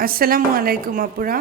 আসসালামু আলাইকুম আপুরা।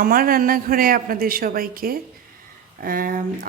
আমার রান্নাঘরে আপনাদের সবাইকে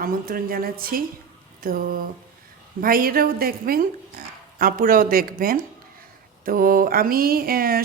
আমন্ত্রণ জানাচ্ছি। তো ভাইয়েরাও দেখবেন, আপুরাও দেখবেন। তো আমি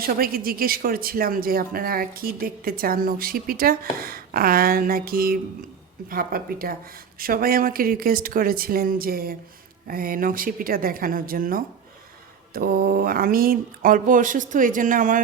সবাইকে জিজ্ঞেস করেছিলাম যে আপনারা কি দেখতে চান, নকশি পিঠা আর নাকি ভাপা পিঠা? সবাই আমাকে রিকোয়েস্ট করেছিলেন যে নকশি পিঠা দেখানোর জন্য। তো আমি অল্প অসুস্থ এই জন্য আমার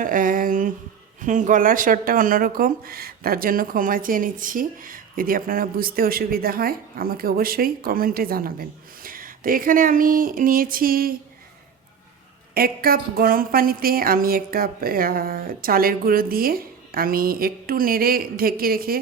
গলার স্বরটা অন্যরকম, তার জন্য ক্ষমা চেয়ে নিচ্ছি। যদি আপনারা বুঝতে অসুবিধা হয়, আমাকে অবশ্যই কমেন্টে জানাবেন। তো এখানে আমি নিয়েছি এক কাপ গরম পানিতে আমি এক কাপ চালের গুঁড়ো দিয়ে আমি একটু নেড়ে ঢেকে রেখে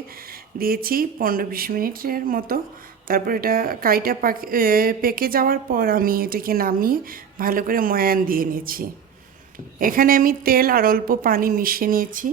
দিয়েছি পনেরো বিশ মিনিটের মতো। তারপর এটা কাইটা পাক পেকে যাওয়ার পর আমি এটাকে নামিয়ে ভালো করে ময়ান দিয়ে নিয়েছি। এখানে আমি তেল আর অল্প পানি মিশিয়ে নিয়েছি।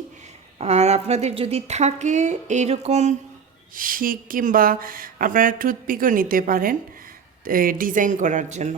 আর আপনাদের যদি থাকে এইরকম শিক কিংবা আপনারা টুথপিকও নিতে পারেন ডিজাইন করার জন্য।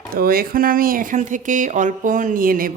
তো এখন আমি এখান থেকে অল্প নিয়ে নেব।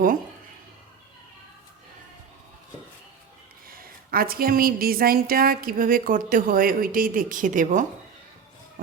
আজকে আমি ডিজাইনটা কীভাবে করতে হয় ওইটাই দেখিয়ে দেব।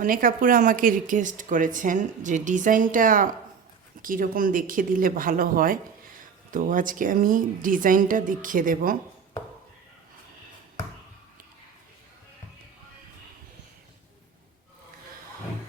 অনেক আপুরা আমাকে রিকোয়েস্ট করেছেন যে ডিজাইনটা কীরকম দেখিয়ে দিলে ভালো হয়। তো আজকে আমি ডিজাইনটা দেখিয়ে দেব।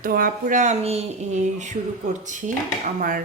তো আপুরা, আমি শুরু করছি। আমার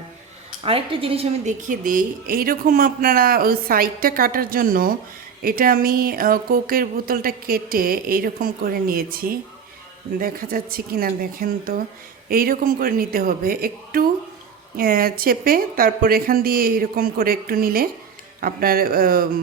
আরেকটা জিনিস আমি দেখিয়ে দিই। এইরকম আপনারা, ওই সাইডটা কাটার জন্য এটা আমি কোকের বোতলটা কেটে এইরকম করে নিয়েছি। দেখা যাচ্ছে কি না দেখেন তো। এইরকম করে নিতে হবে। একটু চেপে তারপর এখান দিয়ে এরকম করে একটু নিলে আপনার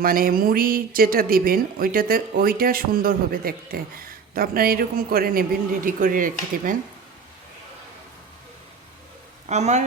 মানে মুড়ি যেটা দিবেন, ওইটাতে, ওইটা সুন্দর হবে দেখতে। তো আপনারা এরকম করে নেবেন, রেডি করে রেখে দেবেন। আমার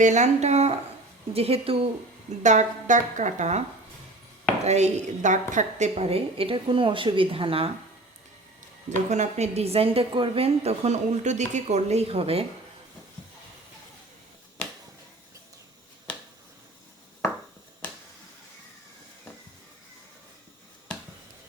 বেলানটা যেহেতু দাগ দাগ কাটা, তাই দাগ থাকতে পারে, এটা কোনো অসুবিধা না। যখন আপনি ডিজাইনটা করবেন, তখন উল্টো দিকে করলেই হবে।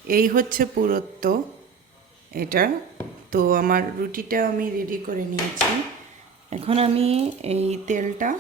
এই হচ্ছে পুরুত্ব। এটা। তো আমার রুটিটা আমি রেডি করে নিয়েছি। এখন আমি এই তেলটা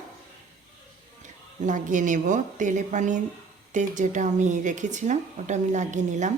লাগিয়ে নেব। তেলে পানিতে যেটা আমি রেখেছিলাম, ওটা আমি লাগিয়ে নিলাম।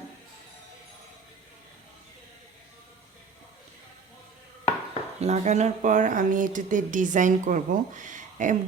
লাগানোর পর আমি এটাতে ডিজাইন করব।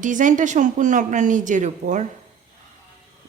ডিজাইনটা সম্পূর্ণ আপনার নিজের উপর।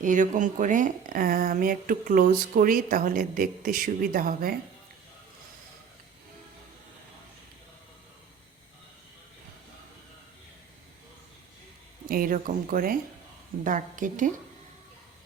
এরকম করে আমি একটু ক্লোজ করি, তাহলে দেখতে সুবিধা হবে। এইরকম করে দাগ কেটে,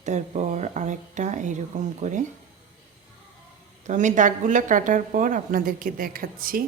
তারপর আরেকটা এইরকম করে। তো আমি দাগগুলো কাটার পর আপনাদেরকে দেখাচ্ছি।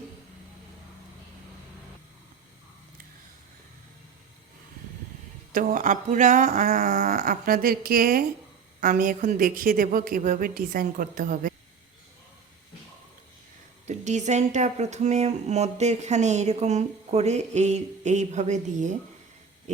তো আপুরা আপনাদেরকে আমি এখন দেখিয়ে দেব কীভাবে ডিজাইন করতে হবে। তো ডিজাইনটা প্রথমে মধ্যে এখানে এইরকম করে এই, এইভাবে দিয়ে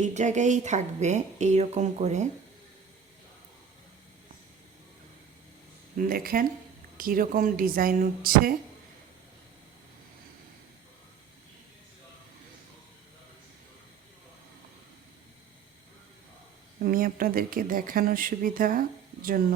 এই জায়গায় থাকবে এই রকম করে। দেখেন কীরকম ডিজাইন উঠছে। আমি আপনাদেরকে দেখানোর সুবিধা জন্য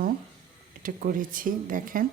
এটা করেছি, দেখেন।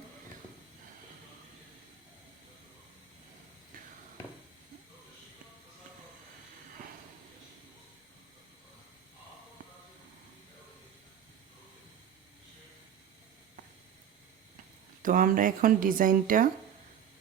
তো আমরা এখন ডিজাইনটা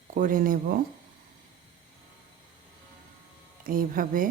করে নেব। এইভাবে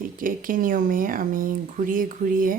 ঠিক একই নিয়মে আমি ঘুরিয়ে ঘুরিয়ে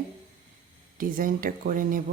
ডিজাইনটা করে নেব।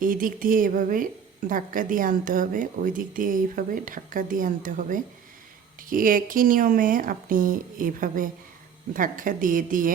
এই দিক দিয়ে এভাবে ধাক্কা দিয়ে আনতে হবে, ওই দিক দিয়ে এইভাবে ধাক্কা দিয়ে আনতে হবে। ঠিক একই নিয়মে আপনি এইভাবে ধাক্কা দিয়ে দিয়ে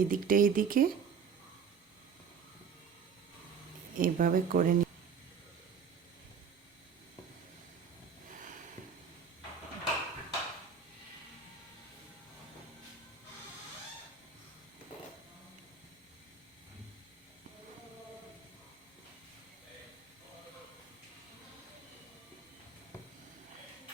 এদিকটা এদিকে এইভাবে করে নি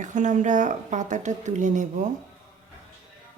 এখন আমরা পাতাটা তুলে নেব।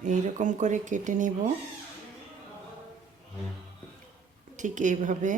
এইরকম করে কেটে নেব। ঠিক এইভাবে।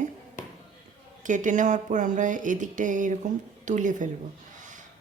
কেটে নেওয়ার পর আমরা এদিকটা এরকম তুলে ফেলব।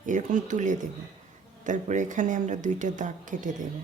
এরকম তুলে দেব। তারপর এখানে আমরা দুইটা দাগ কেটে দেব।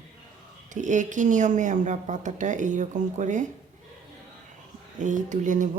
ঠিক একই নিয়মে আমরা পাতাটা এইরকম করে এই তুলে নেব।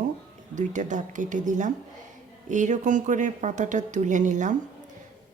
দুইটা দাগ কেটে দিলাম। এইরকম করে পাতাটা তুলে নিলাম।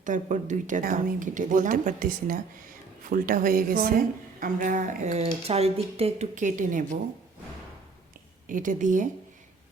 তারপর দুইটা দাগ আমি কেটে বলতে পারতেছি না। ফুলটা হয়ে গেছে। আমরা চারিদিকটা একটু কেটে নেব। এটা দিয়ে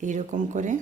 এইরকম করে।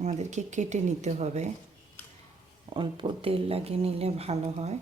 আমাদেরকে কেটে নিতে হবে। অল্প তেল লাগিয়ে নিলে ভালো হয়।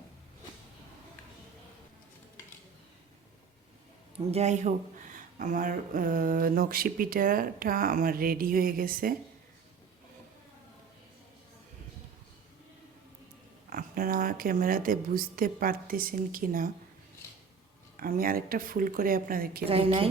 যাই হোক আমার নকশি পিঠাটা আমার রেডি হয়ে গেছে। আপনারা ক্যামেরাতে বুঝতে পারতেছেন কি না আমি আরেকটা ফুল করে আপনাদেরকে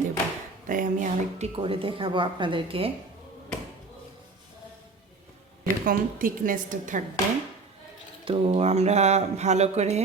দেবো। তাই আমি আরেকটি করে দেখাবো আপনাদেরকে। এরকম থিকনেসটা থাকবে। তো আমরা ভালো করে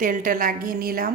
তেলটা লাগিয়ে নিলাম।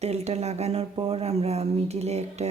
তেলটা লাগানোর পর আমরা মিডিলে একটা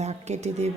দাগ কেটে দেব।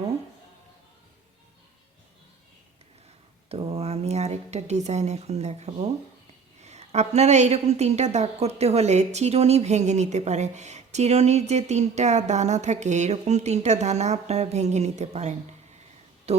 তো আমি আরেকটা ডিজাইন এখন দেখাবো। আপনারা এইরকম তিনটা দাগ করতে হলে চিরুনি ভেঙে নিতে পারেন। চিরুনির যে তিনটা দানা থাকে, এরকম তিনটা দানা আপনারা ভেঙে নিতে পারেন। তো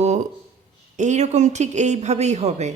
এই রকম ঠিক এইভাবেই হবে।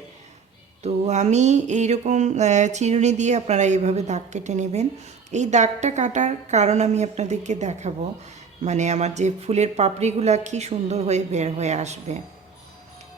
তো আমি এই রকম চিরুনি দিয়ে আপনারা এইভাবে দাগ কেটে নেবেন। এই দাগটা কাটার কারণ আমি আপনাদেরকে দেখাবো। মানে আমার যে ফুলের পাপড়িগুলা কি সুন্দর হয়ে বের হয়ে আসবে।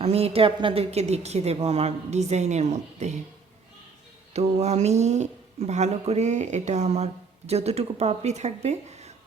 আমি এটা আপনাদেরকে দেখিয়ে দেব আমার ডিজাইনের মধ্যে। তো আমি ভালো করে এটা আমার যতটুকু পাপড়ি থাকবে,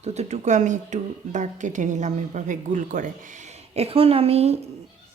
ততটুকু আমি একটু দাগ কেটে নিলাম এভাবে গুল করে। এখন আমি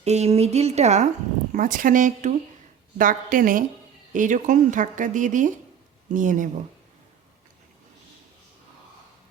এই মিডিলটা মাঝখানে একটু দাগ টেনে এইরকম ধাক্কা দিয়ে দিয়ে নিয়ে নেব।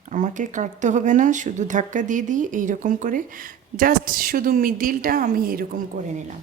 আমাকে কাটতে হবে না, শুধু ধাক্কা দিয়ে দিই এইরকম করে, জাস্ট শুধু মিডিলটা আমি এরকম করে নিলাম।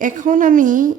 এখন আমি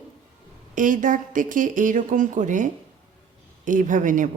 এই দাগ থেকে এইরকম করে এইভাবে নেব।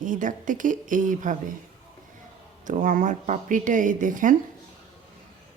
এই দাগ থেকে এইভাবে। তো আমার পাপড়িটা এই দেখেন,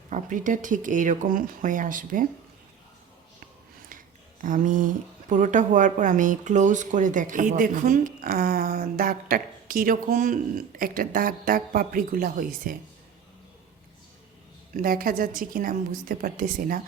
পাপড়িটা ঠিক এইরকম হয়ে আসবে। আমি পুরোটা হওয়ার পর আমি ক্লোজ করে দেখাবো এই দেখুন দাগটা কীরকম একটা দাগ দাগ পাপড়িগুলা হয়েছে দেখা যাচ্ছে কি না আমি বুঝতে পারতেছি না।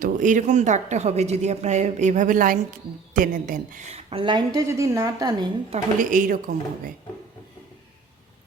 তো এইরকম দাগটা হবে যদি আপনারা এভাবে লাইন টেনে দেন। আর লাইনটা যদি না টানেন তাহলে এই রকম হবে।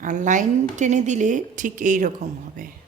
আর লাইন টেনে দিলে ঠিক এই রকম হবে।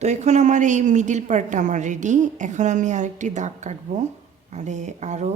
তো এখন আমার এই মিডিল পার্টটা আমার রেডি এখন আমি আরেকটি দাগ কাটবো। আরে আরও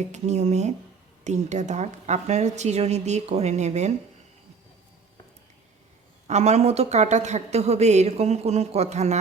এক নিয়মে তিনটা দাগ। আপনারা চিরুনি দিয়ে করে নেবেন। আমার মতো কাটা থাকতে হবে এরকম কোনো কথা না।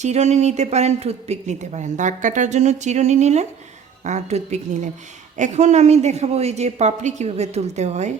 চিরুনি নিতে পারেন টুথপিক নিতে পারেন। দাগ কাটার জন্য চিরুনি নিলেন আর টুথপিক নিলেন। এখন আমি দেখাবো এই যে পাপড়ি কীভাবে তুলতে হয়।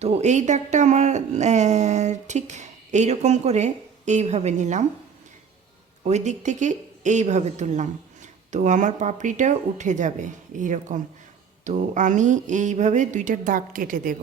তো এই দাগটা আমার ঠিক এই রকম করে এইভাবে নিলাম। ওই দিক থেকে এইভাবে তুললাম। তো আমার পাপড়িটা উঠে যাবে এই রকম তো আমি এইভাবে দুইটা দাগ কেটে দেব।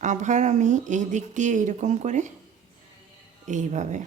আবার আমি এই দিক দিয়ে এইরকম করে এইভাবে।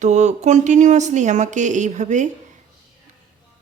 তো কন্টিনিউয়াসলি আমাকে এইভাবে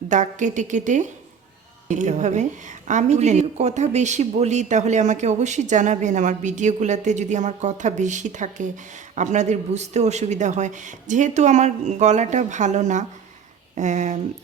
দাগ কেটে কেটে এইভাবে আমি যদি কথা বেশি বলি তাহলে আমাকে অবশ্যই জানাবেন আমার ভিডিওগুলোতে যদি আমার কথা বেশি থাকে আপনাদের বুঝতে অসুবিধা হয়। যেহেতু আমার গলাটা ভালো না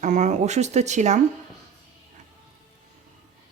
আমার অসুস্থ ছিলাম।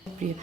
প্রিয়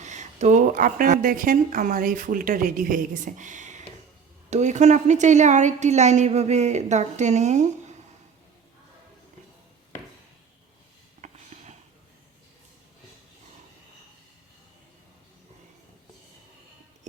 তো আপনারা দেখেন আমার এই ফুলটা রেডি হয়ে গেছে। তো এখন আপনি চাইলে আরেকটি লাইন এইভাবে দাগ টেনে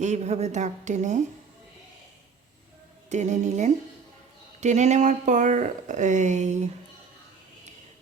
এইভাবে দাগ টেনে টেনে নিলেন। টেনে নেওয়ার পর এই,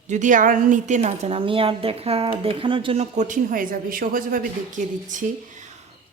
যদি আর নিতে না চান, আমি আর দেখা, দেখানোর জন্য কঠিন হয়ে যাবে, সহজভাবে দেখিয়ে দিচ্ছি।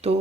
তো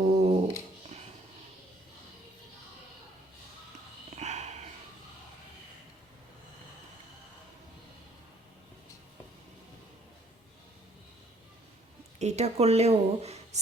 এটা করলেও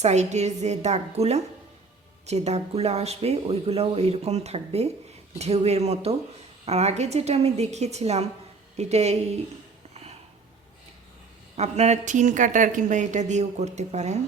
সাইডের যে দাগগুলা যে দাগগুলো আসবে, ওইগুলোও এরকম থাকবে ঢেউয়ের মতো। আর আগে যেটা আমি দেখিয়েছিলাম, এটা এই আপনারা টিন কাটার কিংবা এটা দিয়েও করতে পারেন।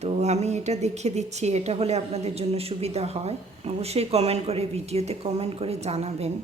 তো আমি এটা দেখিয়ে দিচ্ছি, এটা হলে আপনাদের জন্য সুবিধা হয়। অবশ্যই কমেন্ট করে, ভিডিওতে কমেন্ট করে জানাবেন।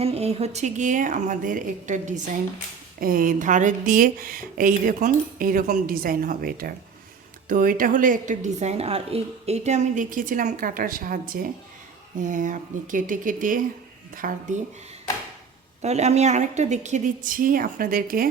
দেখেন, এই হচ্ছে গিয়ে আমাদের একটা ডিজাইন, এই ধারের দিয়ে এই দেখুন, এইরকম ডিজাইন হবে এটা। তো এটা হলো একটা ডিজাইন, আর এই, এইটা আমি দেখিয়েছিলাম কাটার সাহায্যে আপনি কেটে কেটে ধার দিয়ে। তাহলে আমি আরেকটা দেখিয়ে দিচ্ছি আপনাদেরকে।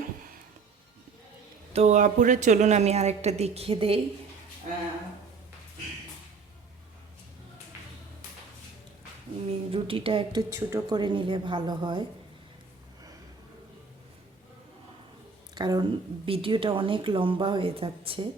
তো আপুরা, চলুন আমি আরেকটা দেখিয়ে দেই। রুটিটা একটু ছোট করে নিলে ভালো হয়। কারণ ভিডিওটা অনেক লম্বা হয়ে যাচ্ছে।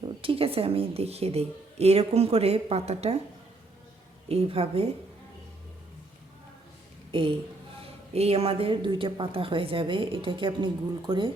তো ঠিক আছে, আমি দেখিয়ে দিই। এরকম করে পাতাটা এইভাবে এই এই আমাদের দুইটা পাতা হয়ে যাবে। এটাকে আপনি গুল করে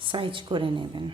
সাইজ করে নেবেন।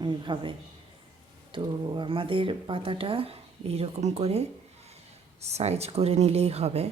এইভাবে। তো আমাদের পাতাটা এইরকম করে সাইজ করে নিলেই হবে।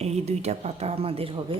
এই দুইটা পাতা আমাদের হবে।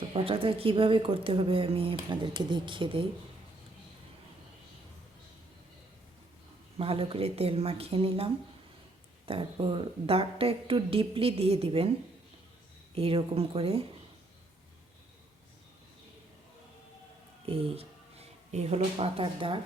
তো পাতাটা কীভাবে করতে হবে আমি আপনাদেরকে দেখিয়ে দেই। ভালো করে তেল মাখিয়ে নিলাম। তারপর দাগটা একটু ডিপলি দিয়ে দিবেন। এইরকম করে। এই এই হলো পাতার দাগ।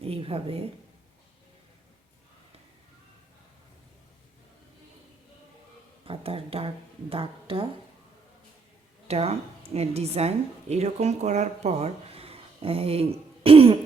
এইভাবে। পাতার দাগ, দাগটা, টা ডিজাইন এরকম করার পর, এই,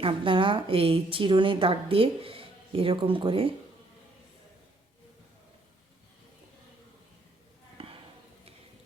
আপনারা এই চিরুনি দাগ দিয়ে এরকম করে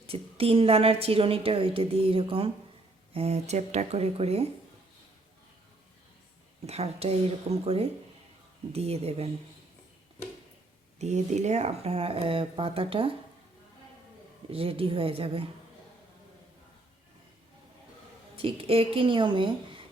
যে তিন দানার চিরুনিটা ওইটা দিয়ে এরকম আহ, চ্যাপটা করে করে ধারটা এরকম করে দিয়ে দেবেন। দিয়ে দিলে আপনার পাতাটা রেডি হয়ে যাবে। ঠিক একই নিয়মে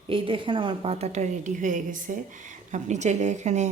এই দেখেন আমার পাতাটা রেডি হয়ে গেছে। আপনি চাইলে এখানে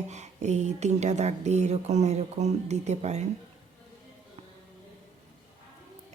এই তিনটা দাগ দিয়ে এরকম এরকম দিতে পারেন।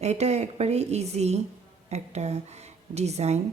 এটা একবারে ইজি একটা ডিজাইন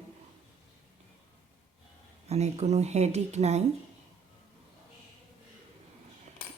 মানে কোনো হেডিক নাই।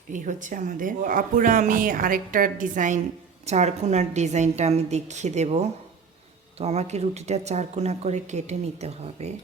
এই হচ্ছে আমাদের। আপুরা, আমি আরেকটা ডিজাইন চারকোনার ডিজাইনটা আমি দেখিয়ে দেব। তো আমাকে রুটিটা চারকোনা করে কেটে নিতে হবে।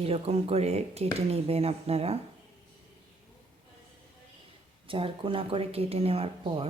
এইরকম করে কেটে নেবেন আপনারা। চারকোনা করে কেটে নেওয়ার পর,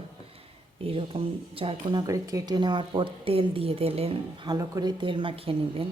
এরকম চারকোনা করে কেটে নেওয়ার পর তেল দিয়ে দিলেন, ভালো করে তেল মাখিয়ে নেবেন।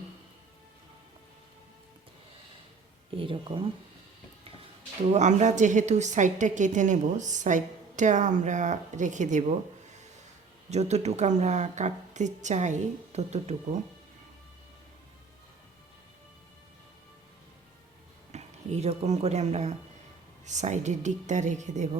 এইরকম তো আমরা যেহেতু সাইডটা কেটে নেব, সাইডটা আমরা রেখে দেব। যতটুকু আমরা কাটতে চাই ততটুকু। এইরকম করে আমরা সাইডের দিকটা রেখে দেব।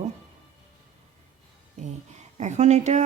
এই, এখন এটা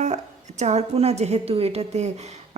চার কোনা যেহেতু, এটাতে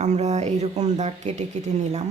আমরা এইরকম দাগ কেটে কেটে নিলাম।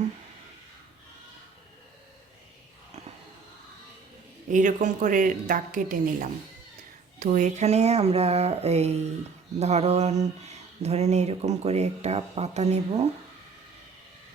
এইরকম করে দাগ কেটে নিলাম। তো এখানে আমরা এই ধরন ধরেন এইরকম করে একটা পাতা নেব।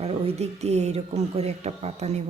আর ওই দিক দিয়ে এইরকম করে একটা পাতা নেব।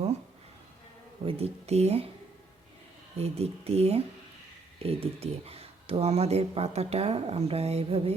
ওই দিক দিয়ে এই দিক দিয়ে, এই দিক দিয়ে। তো আমাদের পাতাটা আমরা এভাবে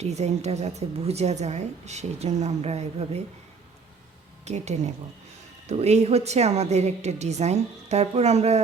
ডিজাইনটা যাতে বোঝা যায়, সেই জন্য আমরা এভাবে কেটে নেব। তো এই হচ্ছে আমাদের একটা ডিজাইন। তারপর আমরা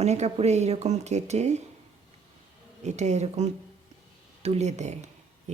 অনেক কাপড়ে এইরকম কেটে এটা এরকম তুলে দেয়,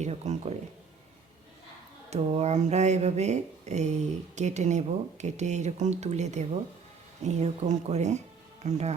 এরকম করে। তো আমরা এভাবে এই কেটে নেব, কেটে এরকম তুলে দেব। এইরকম করে আমরা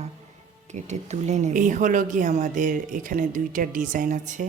কেটে তুলে নেব। এই হলো কি আমাদের এখানে দুইটা ডিজাইন আছে।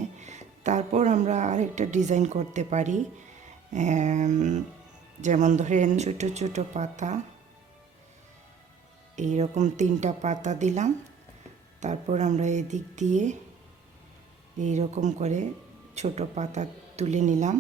তারপর আমরা আরেকটা ডিজাইন করতে পারি। যেমন ধরেন ছোট ছোট পাতা। এইরকম তিনটা পাতা দিলাম। তারপর আমরা এদিক দিয়ে এইরকম করে ছোট পাতা তুলে নিলাম।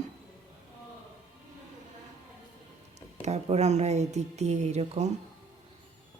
তারপর আমরা এদিক দিয়ে এইরকম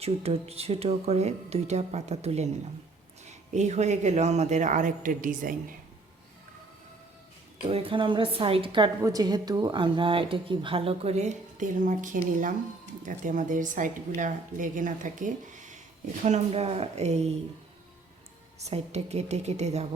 ছোটো ছোটো করে দুইটা পাতা তুলে নিলাম। এই হয়ে গেল আমাদের আরেকটা ডিজাইন। তো এখানে আমরা সাইড কাটবো, যেহেতু আমরা এটা কি ভালো করে তেল মাখিয়ে নিলাম, যাতে আমাদের সাইডগুলা লেগে না থাকে। এখন আমরা এই সাইডটা কেটে কেটে যাব।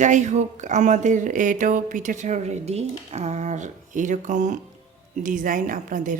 যাই হোক, আমাদের এটাও পিঠাটাও রেডি আর এরকম ডিজাইন আপনাদের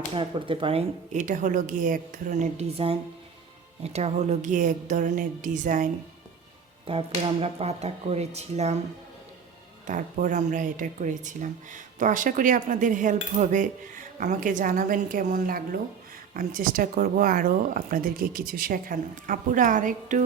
আপনারা করতে পারেন। এটা হলো গিয়ে এক ধরনের ডিজাইন এটা হলো গিয়ে এক ধরনের ডিজাইন তারপর আমরা পাতা করেছিলাম, তারপর আমরা এটা করেছিলাম। তো আশা করি আপনাদের হেল্প হবে। আমাকে জানাবেন কেমন লাগল। আমি চেষ্টা করব আরও আপনাদেরকে কিছু শেখানো আপুরা আরেকটু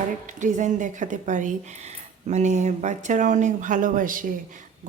আরেকটু ডিজাইন দেখাতে পারি। মানে বাচ্চারা অনেক ভালোবাসে,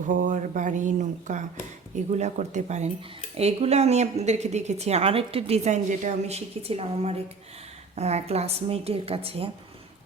ঘর, বাড়ি, নৌকা, এগুলা করতে পারেন। এগুলো আমি আপনাদেরকে দেখেছি। আরেকটা ডিজাইন যেটা আমি শিখেছিলাম আমার এক ক্লাসমেটের কাছে।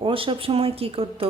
ও সব সময় কি করতো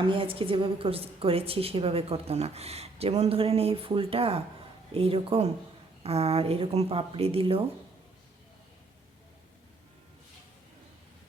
আমি আজকে যেভাবে করেছি সেভাবে করতো না। যেমন ধরেন এই ফুলটা এইরকম, আর এরকম পাপড়ি দিল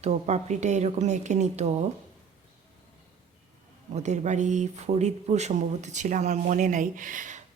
তো পাপড়িটা এরকম এঁকে নিত। ওদের বাড়ি ফরিদপুর সম্ভবত ছিল, আমার মনে নাই।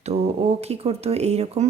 তো ও কি করতো, এইরকম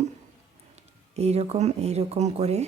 এইরকম এইরকম করে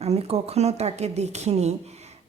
আমি কখনো তাকে দেখিনি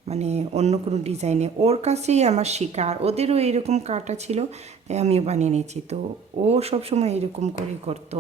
মানে অন্য কোনো ডিজাইনে। ওর কাছেই আমার শিকার ওদেরও এরকম কাটা ছিল, তাই আমিও বানিয়ে নিয়েছি। তো ও সবসময় এরকম করে করতো।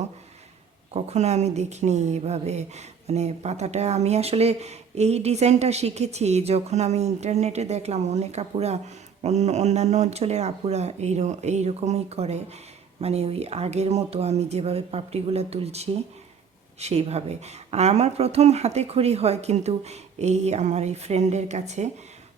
কখনো আমি দেখিনি এভাবে মানে পাতাটা আমি আসলে এই ডিজাইনটা শিখেছি যখন আমি ইন্টারনেটে দেখলাম অনেক আপুরা, অন্য, অন্যান্য অঞ্চলের আপুরা এই এইরকমই করে। মানে ওই আগের মতো আমি যেভাবে পাপড়িগুলো তুলছি, সেইভাবে। আর আমার প্রথম হাতে খড়ি হয় কিন্তু এই আমার এই ফ্রেন্ডের কাছে।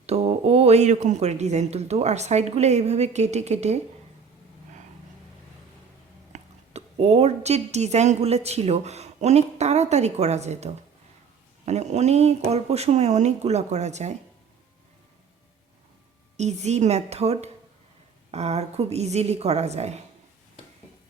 তো ও এইরকম করে ডিজাইন তুলতো আর সাইডগুলো এইভাবে কেটে কেটে ওর যে ডিজাইনগুলো ছিল অনেক তাড়াতাড়ি করা যেত। মানে অনেক অল্প সময়ে অনেকগুলো করা যায়। ইজি মেথড আর খুব ইজিলি করা যায়।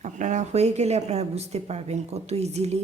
আপনারা হয়ে গেলে আপনারা বুঝতে পারবেন কত ইজিলি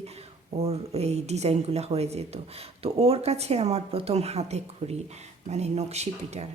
ওর এই ডিজাইনগুলো হয়ে যেত। তো ওর কাছে আমার প্রথম হাতে খড়ি মানে নকশি পিটার।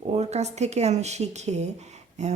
ওর কাছ থেকে আমি শিখে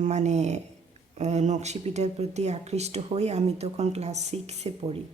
মানে নকশি পিঠার প্রতি আকৃষ্ট হই। আমি তখন ক্লাস সিক্সে পড়ি।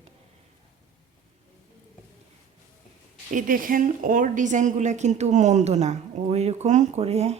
এই দেখেন, ওর ডিজাইনগুলো কিন্তু মন্দ না। ও এরকম করে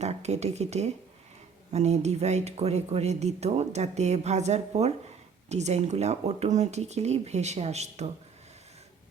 দাগ কেটে কেটে মানে ডিভাইড করে করে দিত, যাতে ভাজার পর ডিজাইনগুলো অটোমেটিক্যালি ভেসে আসতো।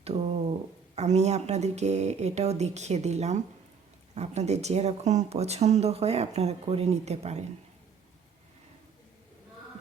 তো আমি আপনাদেরকে এটাও দেখিয়ে দিলাম। আপনাদের যেরকম পছন্দ হয় আপনারা করে নিতে পারেন।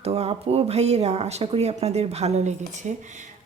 তো আপু ভাইয়েরা, আশা করি আপনাদের ভালো লেগেছে।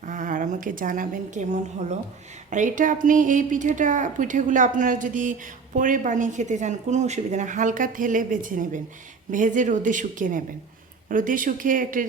আর আমাকে জানাবেন কেমন হলো। আর এটা আপনি এই পিঠাটা, পিঠেগুলো আপনারা যদি পরে বানিয়ে খেতে চান, কোনো অসুবিধা না। হালকা থেলে বেছে নেবেন। ভেজে রোদে শুকিয়ে নেবেন। রোদে শুকিয়ে একটা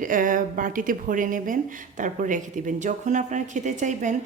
বাটিতে ভরে নেবেন, তারপর রেখে দিবেন। যখন আপনারা খেতে চাইবেন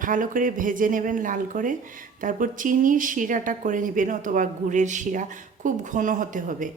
ভালো করে ভেজে নেবেন লাল করে, তারপর চিনির শিরাটা করে নেবেন অথবা গুড়ের শিরা, খুব ঘন হতে হবে।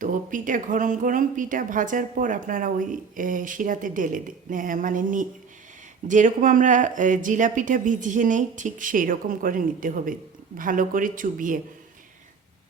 তো পিঠা গরম গরম পিঠা ভাজার পর আপনারা ওই শিরাতে দে- মানে নি, যেরকম আমরা জিলা পিঠা ভিজিয়ে নেই, ঠিক সেই রকম করে নিতে হবে। ভালো করে চুবিয়ে।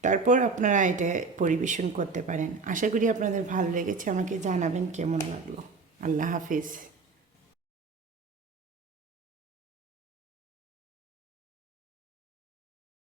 তারপর আপনারা এটা পরিবেশন করতে পারেন। আশা করি আপনাদের ভালো লেগেছে। আমাকে জানাবেন কেমন লাগল। আল্লাহ হাফিজ।